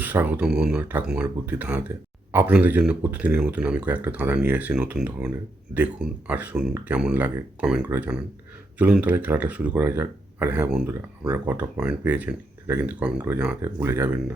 স্বাগতম বন্ধুরা ঠাকুমার বুদ্ধি ধাঁধাতে। আপনাদের জন্য প্রতিদিনের মতন আমি কয়েকটা ধাঁধা নিয়ে এসেছি নতুন ধরনের। দেখুন আর শুনুন কেমন লাগে কমেন্ট করে জানান। চলুন তাহলে খেলাটা শুরু করা যাক। আর হ্যাঁ বন্ধুরা, আপনারা কত পয়েন্ট পেয়েছেন সেটা কিন্তু কমেন্ট করে জানাতে ভুলে যাবেন না।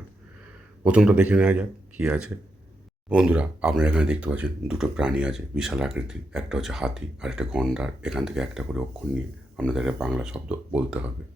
প্রথমটা দেখে নেওয়া যাক কী আছে। বন্ধুরা, আপনারা এখানে দেখতে পাচ্ছেন দুটো প্রাণী আছে, বিশাল আকৃতির। একটা হচ্ছে হাতি আর একটা গন্ডার। এখান থেকে একটা করে অক্ষর নিয়ে আপনাদের একটা বাংলা শব্দ বলতে হবে।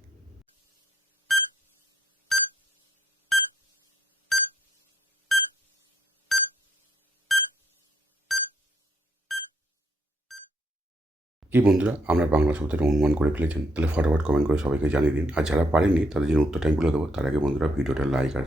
কি বন্ধুরা, আমরা বাংলা শব্দটা অনুমান করে ফেলেছেন। তাহলে ফটাফট কমেন্ট করে সবাইকে জানিয়ে দিন। আর যারা পারেননি, তাদের জন্য উত্তরটা আমি বলে দেবো। তার আগে বন্ধুরা, ভিডিওটা লাইক আর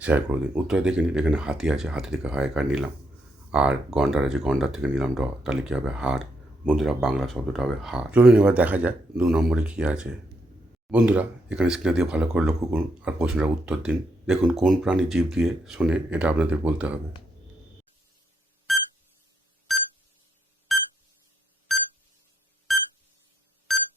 শেয়ার করে দিন। উত্তরে দেখে নিন, এখানে হাতি আছে। হাতি থেকে হায়কার নিলাম। আর গন্ডার আছে, গন্ডার থেকে নিলাম ড। তাহলে কী হবে? হার। বন্ধুরা, বাংলা শব্দটা হবে হার। চলুন এবার দেখা যাক, দু নম্বরে কী আছে। বন্ধুরা, এখানে স্ক্রিনে দিয়ে ভালো করে লক্ষ্য করুন আর প্রশ্নটার উত্তর দিন। দেখুন, কোন প্রাণী জীব দিয়ে শোনে, এটা আপনাদের বলতে হবে।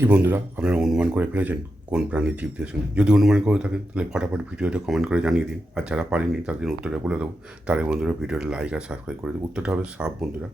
কি বন্ধুরা, আপনারা অনুমান করে ফেলেছেন কোন প্রাণীর জীব দিয়ে শুনে। যদি অনুমান করে থাকেন, তাহলে ফটাফট ভিডিওতে কমেন্ট করে জানিয়ে দিন। আর যারা পারেনি তাদের উত্তরটা বলে দেবো। তারা বন্ধুরা ভিডিওটা লাইক আর সাবস্ক্রাইব করে দিন উত্তরটা হবে সাপ, বন্ধুরা।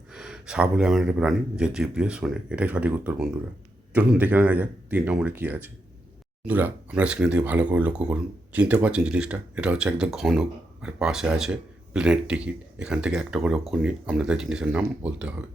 সাপ হলে এমন একটা প্রাণী যে জীব দিয়ে শোনে। এটাই সঠিক উত্তর, বন্ধুরা। চলুন দেখে নেওয়া যাক তিন নম্বরে কী আছে। বন্ধুরা, আপনারা স্ক্রিনে দিয়ে ভালো করে লক্ষ্য করুন। চিনতে পারছেন জিনিসটা? এটা হচ্ছে একদম ঘনক আর পাশে আছে প্লেনের টিকিট এখান থেকে একটা করে অক্ষর নিয়ে আপনাদের জিনিসের নাম বলতে হবে।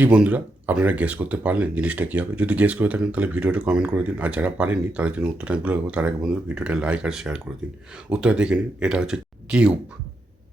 কি বন্ধুরা, আপনারা গেস করতে পারলেন জিনিসটা কী হবে? যদি গেস করে থাকেন, তাহলে ভিডিওটা কমেন্ট করে দিন। আর যারা পারেননি, তাদের জন্য উত্তরটা আমি বলে দেবো। তার আগে বন্ধুরা, ভিডিওটা লাইক আর শেয়ার করে দিন। উত্তর দেখে নিন। এটা হচ্ছে কিউব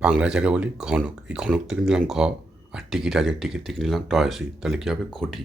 বাংলা জায়গা বলি, ঘনক। এই ঘনক থেকে নিলাম ঘ, আর টিকিট আছে টিকিট থেকে নিলাম টয়সি। তাহলে কী হবে? ঘটি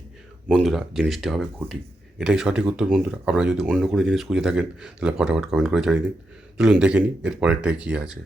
বন্ধুরা, জিনিসটা হবে ঘটি এটাই সঠিক উত্তর বন্ধুরা। আপনারা যদি অন্য কোনো জিনিস খুঁজে থাকেন, তাহলে ফটাফট কমেন্ট করে জানিয়ে দিন। চলুন দেখে নিই, এর পরেরটাই কী আছে।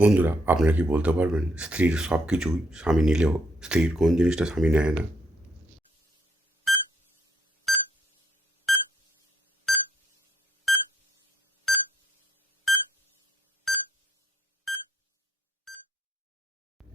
বন্ধুরা, আপনারা কি বলতে পারবেন, স্ত্রীর সব কিছুই স্বামী নিলেও স্ত্রীর কোন জিনিসটা স্বামী নেয় না?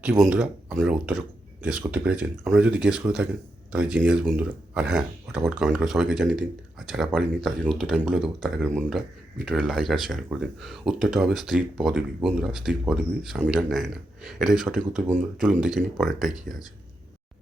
কি বন্ধুরা, আপনারা উত্তর গেস করতে পেরেছেন? আপনারা যদি গেস করে থাকেন। তাহলে জিনিয়াস বন্ধুরা। আর হ্যাঁ ফটাফট কমেন্ট করে সবাইকে জানিয়ে দিন। আর যারা পারিনি, তার জন্য উত্তরটা আমি বলে দেবো। তার আগে বন্ধুরা ভিডিওতে লাইক আর শেয়ার করে দিন। উত্তরটা হবে স্ত্রীর পদবী। বন্ধুরা স্ত্রীর পদবী স্বামীরা নেয় না। এটাই সঠিক উত্তর বন্ধুরা। চলুন দেখে নিই পরেরটাই কী আছে।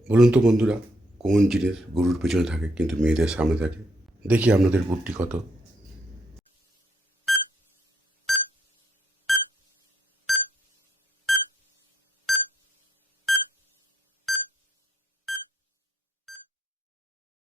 বলুন তো বন্ধুরা, কোন জিনিস গরুর পেছনে থাকে, কিন্তু মেয়েদের সামনে থাকে? দেখি আপনাদের বুদ্ধি কত।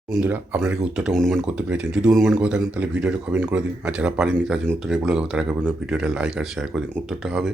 বন্ধুরা, আপনারা কি উত্তরটা অনুমান করতে পেরেছেন? যদি অনুমান করে থাকেন, তাহলে ভিডিওটা কমেন্ট করে দিন। আর যারা পারেননি, তার জন্য উত্তরটা বলে দেবো তার আগে ভিডিওটা লাইক আর শেয়ার করে দিন। উত্তরটা হবে,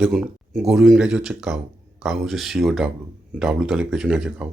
দেখুন, গরু ইংরাজি হচ্ছে কাউ। কাউ হচ্ছে সিও ডাব্লু ডাব্লু তাহলে পেছনে আছে কাউ।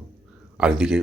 আর এদিকে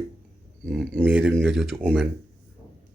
মেয়েদের ইংরাজি হচ্ছে ওমেন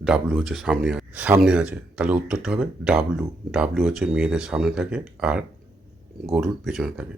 ডাব্লু হচ্ছে সামনে সামনে আছে। তাহলে উত্তরটা হবে ডাব্লু ডাব্লু হচ্ছে মেয়েদের সামনে থাকে আর গরুর পেছনে থাকে।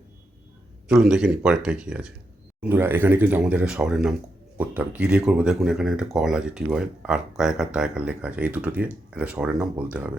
চলুন দেখে নিই কী আছে। বন্ধুরা, এখানে কিন্তু আমাদের শহরের নাম করতে হবে। কী দিয়ে করব? দেখুন, এখানে একটা কল আছে, টিউবওয়েল, আর কয়েকার তায়কার লেখা আছে। এই দুটো দিয়ে একটা শহরের নাম বলতে হবে।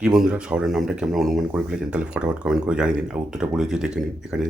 কি বন্ধুরা, শহরের নামটা কি আমরা অনুমান করে ফেলেছেন? তাহলে ফটাফট কমেন্ট করে জানিয়ে দিন। আর উত্তরটা বলে দিয়ে দেখে নিন। এখানে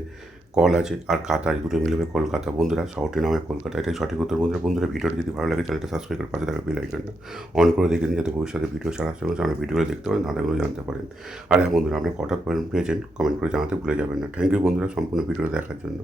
কল আছে আর কাতা দুটো মিলবে কলকাতা। বন্ধুরা শহরটির নামে কলকাতা। এটাই সঠিক উত্তর। বন্ধুরা বন্ধুরা, ভিডিওটি যদি ভালো লাগে, চ্যানেলটা সাবস্ক্রাইব করে পাশে থাকা বেল আইকনটা অন করে দেখে দিন, যাতে ভবিষ্যতে ভিডিও ছাড়া সঙ্গে আমরা ভিডিওগুলো দেখতে পারেন দাদাগুলো জানতে পারেন। আর হ্যাঁ বন্ধুরা, আপনার কটা পয়েন্ট পেয়েছেন কমেন্ট করে জানাতে ভুলে যাবেন না। থ্যাংক ইউ বন্ধুরা, সম্পূর্ণ ভিডিও দেখার জন্য।